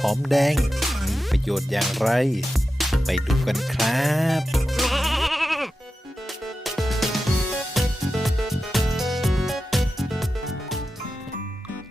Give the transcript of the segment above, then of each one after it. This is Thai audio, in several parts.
หอมแดง มีประโยชน์อย่างไร ไปดูกันครับ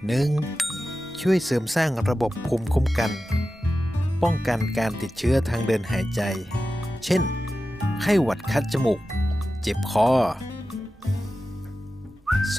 1. ช่วยเสริมสร้างระบบภูมิคุ้มกัน ป้องกันการติดเชื้อทางเดินหายใจ เช่น ไข้หวัดคัดจมูก เจ็บคอ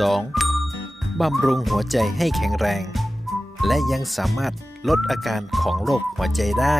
2. บำรุงหัวใจให้แข็งแรง และยังสามารถลดอาการของโรคหัวใจได้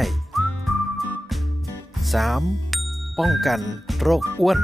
3. ป้องกันโรคอ้วน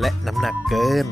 และน้ำหนักเกิน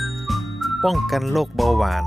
4. ป้องกันโรคเบาหวาน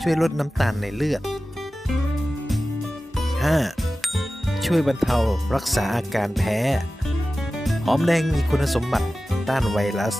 ช่วยลดน้ำตาลในเลือด 5. ช่วยบรรเทารักษาอาการแพ้ หอมแดงมีคุณสมบัติต้านไวรัส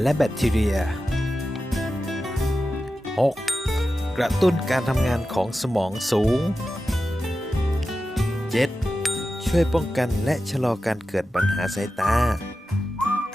และแบคทีเรีย 6. กระตุ้นการทำงานของสมองสูง 7. ช่วยป้องกันและชะลอการเกิดปัญหาสายตา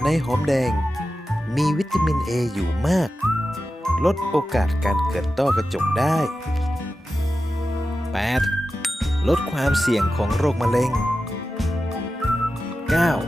ในหอมแดงมีวิตามิน A อยู่มาก ลดโอกาสการเกิดต้อกระจกได้ 8. ลดความเสี่ยงของโรคมะเร็ง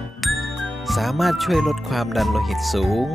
9. สามารถช่วยลดความดันโลหิตสูง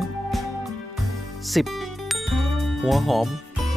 10. หัวหอม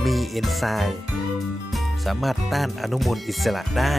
มีเอนไซม์สามารถต้านอนุมูลอิสระได้